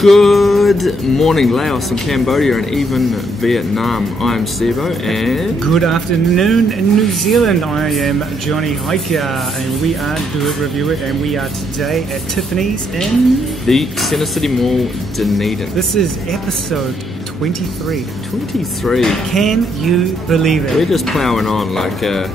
Good morning, Laos and Cambodia, and even Vietnam. I'm Stevo, and Good afternoon in New Zealand. I am Johnny Hiker, and we are Do It Review It, and we are today at Tiffany's in. the Center City Mall, Dunedin. This is episode 23. 23. Can you believe it? We're just plowing on like, uh,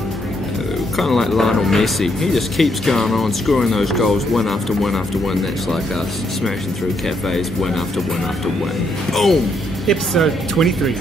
kind of like Lionel Messi. He just keeps going on, scoring those goals, one after one after one. That's like us, smashing through cafes, one after one after win. Boom! Episode 23.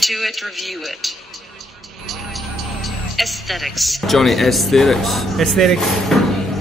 Do it, review it. Aesthetics. Johnny Aesthetics. Aesthetic.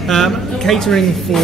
Um, catering for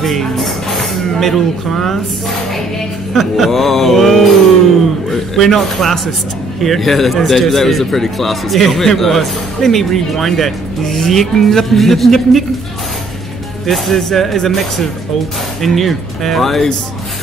the middle class. Whoa! Oh, we're not classist here. Yeah, that, that, just that was a- pretty classist Yeah, comment. it though. was. Let me rewind that. This is a, is a mix of old and new. Uh, I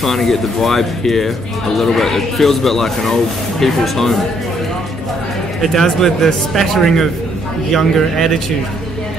kind of get the vibe here a little bit. It feels a bit like an old people's home. it does with the spattering of younger attitude.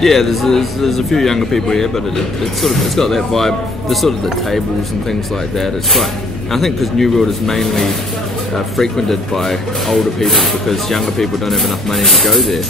Yeah, there's, there's, there's a few younger people here, but it, it, it's sort of it's got that vibe. There's sort of the tables and things like that. It's quite. I think because New World is mainly uh, frequented by older people because younger people don't have enough money to go there.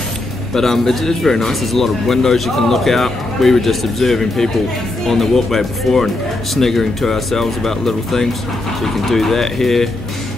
But um, it's, it's very nice. There's a lot of windows you can look out. We were just observing people on the walkway before and sniggering to ourselves about little things. So you can do that here.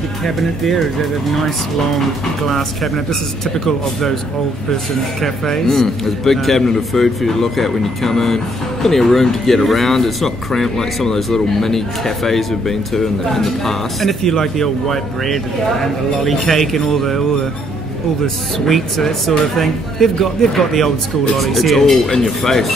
The cabinet there is that a nice long glass cabinet. This is typical of those old person cafes. Hmm, there's a big uh, cabinet of food for you to look at when you come in. Plenty of room to get around. It's not cramped like some of those little mini cafes we've been to in the in the past. And if you like the old white bread and the lolly cake and all the all the all the sweets and that sort of thing, they've got they've got the old school lollies It's, it's here. all in your face.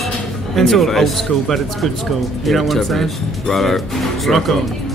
and it's In all your old school, but it's good school. You Yeah, know what I'm saying? Let's Rock rock on.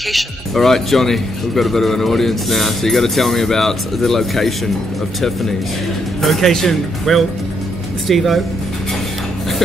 Location. All right, Johnny, we've got a bit of an audience now, so you got to tell me about the location of Tiffany's. Location, well, Steve-O,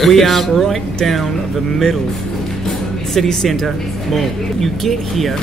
we are right down the middle, city centre mall. You get here,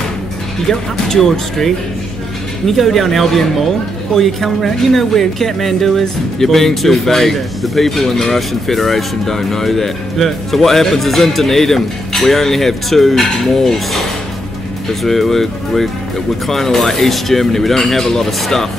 you go up George Street, and you go down Albion Mall, or you come around, you know where Kathmandu is? You're Boom, being too vague. The people in the Russian Federation don't know that. Look. So what happens is in Dunedin, we only have two malls because we're, we're, we're, we're kind of like East Germany. We don't have a lot of stuff.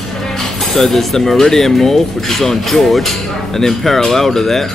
So there's the Meridian Mall, which is on George, and then parallel to that,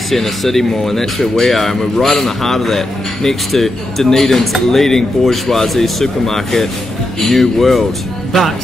Center City Mall, and that's where we are. And we're right in the heart of that, next to Dunedin's leading bourgeoisie supermarket, New World. But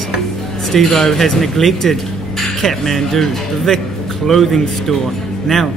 Steve-O has neglected Kathmandu, the clothing store. Now,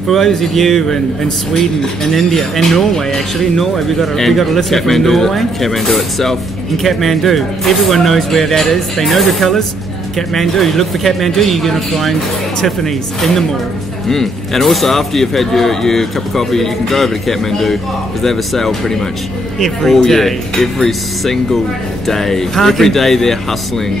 for those of you in, in Sweden and India and Norway, actually Norway, we got a we got a listener from Kathmandu, Norway Kathmandu itself. in Kathmandu. Everyone knows where that is. They know the colours. Kathmandu. You look for Kathmandu, you're going to find Tiffany's in the mall. Hmm. And also, after you've had your, your cup of coffee, you can go over to Kathmandu because they have a sale pretty much Every all day. year, every single day. Parking- Every day they're hustling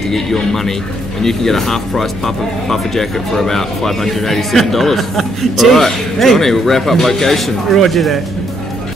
to get your money, and you can get a half price puffer, puffer jacket for about $587. all right, hey. Johnny, we'll wrap up location. Roger that.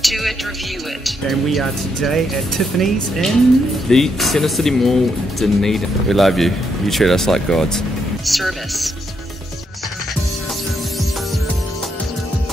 Do it, review it. And we are today at Tiffany's in The Center City Mall, Dunedin. We love you. You treat us like gods. Service.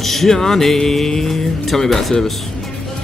Johnny, tell me about service.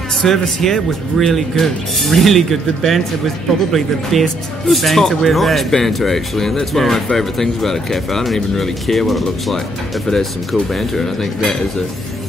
service here was really good. Really good. The banter was probably the best It was banter top we've notch had. banter actually, and that's one Yeah. of my favourite things about a cafe. I don't even really care what it looks like if it has some cool banter, and I think that is a,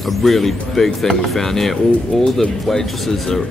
a really big thing we found here. All, all the waitresses are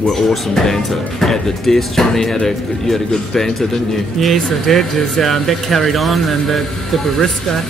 were awesome banter at the desk. Johnny had a you had a good banter, didn't you? Yes, I did. Is um, that carried on, and the, the barista,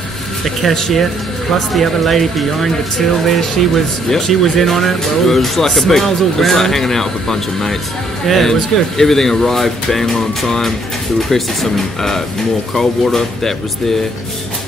the cashier, plus the other lady behind the till there, she was Yep. she was in on it. It was like a big, it was like hanging out with a bunch of mates. Yeah, it was good. Everything arrived bang on time. We requested some uh, more cold water. That was there,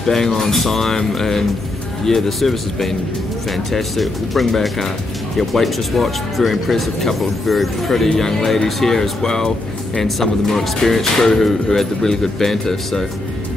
bang on time, and yeah, the service has been fantastic. We'll bring back uh, your waitress watch. Very impressive couple of very pretty young ladies here as well, and some of the more experienced crew who, who had the really good banter. So.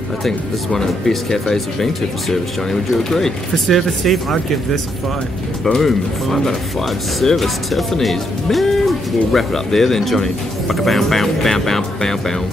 I think this is one of the best cafes we've been to for service, Johnny. Would you agree? For service, Steve, I'd give this a five. Boom. Five out of five service Tiffany's. Man. We'll wrap it up there then, Johnny. Bam, bam, bam, bam, bam, bam.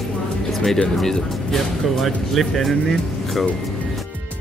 It's me doing the music. Yep, cool. I left that in there. Cool.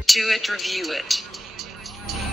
Do it, it, review it.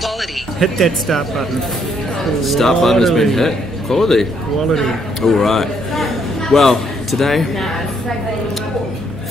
Quality. Hit that start button. Start button has been hit. Quality. Quality. All right. Well, today,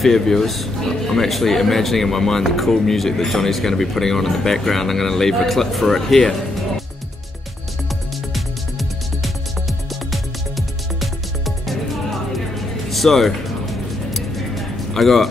fair viewers, I'm actually imagining in my mind the cool music that Johnny's going to be putting on in the background. I'm going to leave a clip for it here. So, I got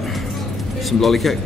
some lollycake,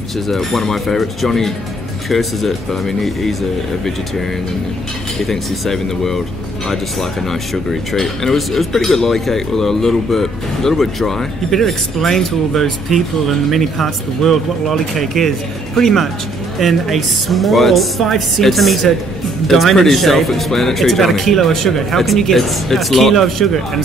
which is uh, one of my favourites. Johnny curses it, but I mean, he, he's a, a vegetarian and he thinks he's saving the world. I just like a nice sugary treat, and it was it was pretty good lolly cake, although a little bit a little bit dry. You better explain to all those people in many parts of the world what lolly cake is. Pretty much in a small Well, it's- five it's- centimeter it's diamond pretty shape. self-explanatory, It's about Johnny. a kilo of sugar. How It's- can you get it's- it's a kilo of sugar and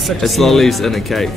such a It's lollies in a cake.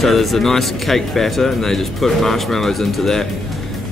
So there's a nice cake batter, and they just put marshmallows into that,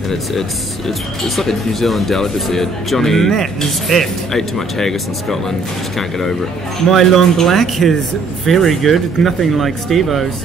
and it's it's it's, it's like a New Zealand delicacy. Uh, Johnny And that is it. ate too much haggis in Scotland, just can't get over it. My long black is very good. Nothing like Steve-O's.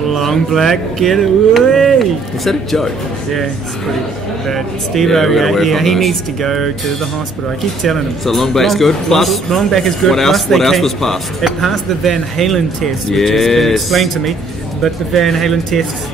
Long black, get away! Is that a joke? Yeah, it's pretty bad. Steve Yeah, O, we gotta yeah, yeah, he needs to go to the hospital. I keep telling him. So long black's Long- good. Plus, long, black is good. what else- what else came- was passed? It passed the Van Halen test, which has been Yes. explained to me. But the Van Halen test,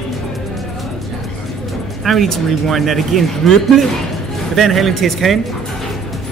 I need to rewind that again. The Van Halen test came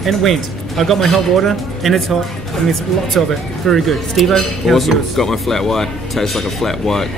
and it went. I got my hot water and it's hot and there's lots of it. Very good. Steve how's awesome. yours? Got my flat white. Tastes like a flat white.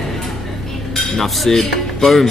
Enough said. Boom.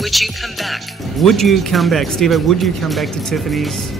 Would you come back? Would you come back, Steve would you come back to Tiffany's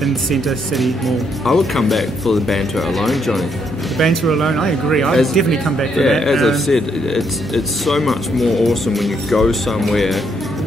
in the Centre City Mall? I would come back for the banter alone, Johnny. The banter alone, I agree. I'd As- definitely come back for Yeah, that. as Um, I've said, it's it's so much more awesome when you go somewhere,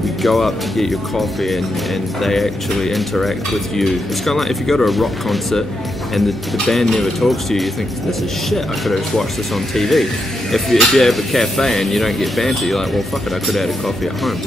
you go up to get your coffee, and, and they actually interact with you. It's kind of like if you go to a rock concert and the, the band never talks to you, you think this is shit. I could have just watched this on TV. If you, if you have a cafe and you don't get banter, you're like, well, fuck it, I could have had a coffee at home.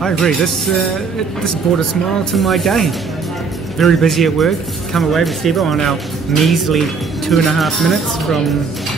I agree. This uh, it- this brought a smile to my day. Very busy at work. Come away with Steve on our measly two and a half minutes from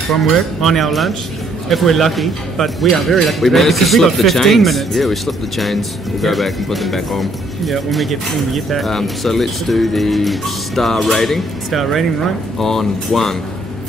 from work on our lunch, if we're lucky. But we are very lucky We managed to slip got the 15 chains. minutes. Yeah, we slipped the chains. We'll go Yeah. back and put them back on. Yeah, when we get when we get that Um, so let's do the star rating star rating, right? on one,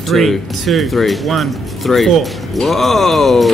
Three, two, two, three, one, three. four. Whoa!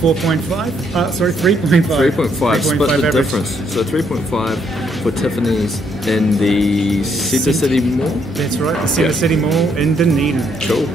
4.5? Uh, sorry, 3.5. 3.5, split the average. difference. So 3.5 for Tiffany's in the Center City Mall. That's right, the Centre Yeah. City Mall in Dunedin. Cool.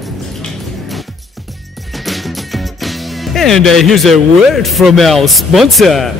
And uh, here's a word from our sponsor.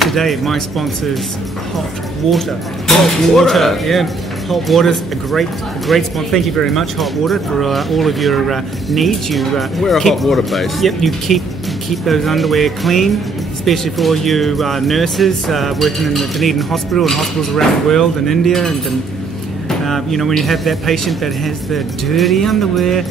Today, my sponsor's hot water. Hot water. Yeah, hot water's a great, a great sponsor. Thank you very much, hot water, for uh, all of your uh, needs. You uh, We're a keep- hot water base. Yep, you keep keep those underwear clean, especially for all you uh, nurses uh, working in the Dunedin Hospital and hospitals around the world, in India, and, and uh, you know when you have that patient that has the dirty underwear,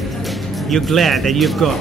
you're glad that you've got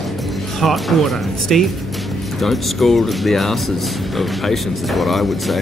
hot water. Steve, Don't scald the asses of patients, is what I would say.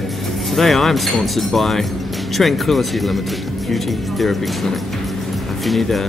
Today I am sponsored by Tranquility Limited Beauty Therapy Clinic. If you need a,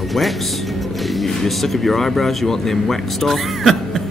a wax, you, you're sick of your eyebrows, you want them waxed off,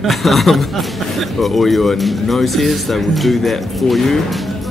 um, or, or your nose hairs, they will do that for you.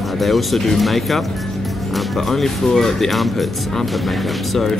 Uh, they also do makeup, uh, but only for the armpits, armpit makeup. So uh,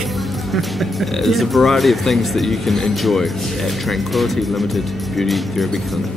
there's a variety of things that you can enjoy at Tranquility Limited Beauty Therapy Clinic.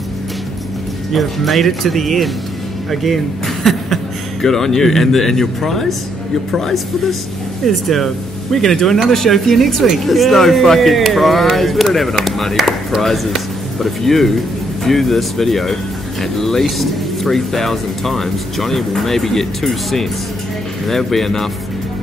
you've made it to the end again. Good on you. And the, and your prize? Your prize for this? Is to we're going to do another show for you next week. There's no fucking prize. We don't have enough money for prizes. But if you view this video at least 3,000 times, Johnny will maybe get two cents. And that would be enough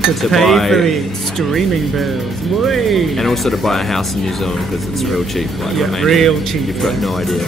to to pay buy for streaming bills. Boy, and also to buy a house in New Zealand because it's real cheap. Like Yeah, Romania. real cheap, You've got no idea.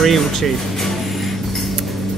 real cheap.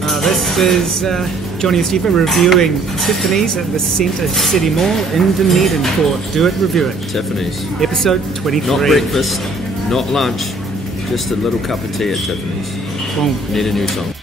Uh, this is uh, Johnny and Stephen reviewing Tiffany's at the Centre City Mall in Dunedin for Do It Review It, Tiffany's. episode 23. Not breakfast, not lunch, just a little cup of tea at Tiffany's. Boom. Need a new song.